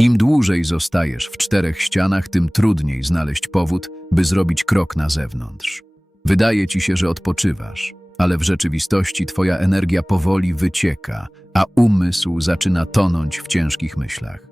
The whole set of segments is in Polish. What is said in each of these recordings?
Im dłużej zostajesz w czterech ścianach, tym trudniej znaleźć powód, by zrobić krok na zewnątrz. Wydaje ci się, że odpoczywasz, ale w rzeczywistości twoja energia powoli wycieka, a umysł zaczyna tonąć w ciężkich myślach.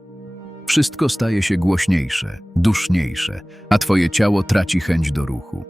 Wszystko staje się głośniejsze, duszniejsze, a twoje ciało traci chęć do ruchu.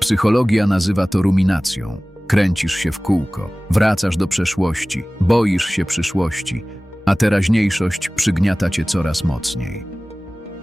Psychologia nazywa to ruminacją. Kręcisz się w kółko, wracasz do przeszłości, boisz się przyszłości, a teraźniejszość przygniata cię coraz mocniej.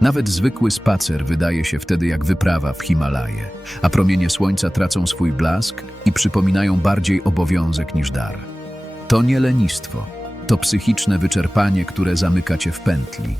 Nawet zwykły spacer wydaje się wtedy jak wyprawa w Himalaje, a promienie słońca tracą swój blask i przypominają bardziej obowiązek niż dar. To nie lenistwo, to psychiczne wyczerpanie, które zamyka cię w pętli.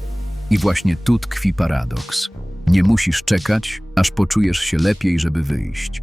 I właśnie tu tkwi paradoks. Nie musisz czekać, aż poczujesz się lepiej, żeby wyjść.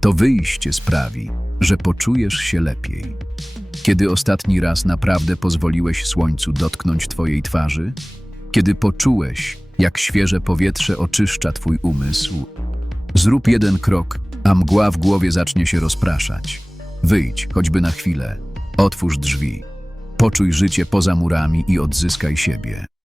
To wyjście sprawi, że poczujesz się lepiej. Kiedy ostatni raz naprawdę pozwoliłeś słońcu dotknąć twojej twarzy? Kiedy poczułeś, jak świeże powietrze oczyszcza twój umysł? Zrób jeden krok, a mgła w głowie zacznie się rozpraszać. Wyjdź, choćby na chwilę. Otwórz drzwi. Poczuj życie poza murami i odzyskaj siebie.